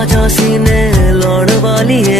राजा सीने लड़ वाली है।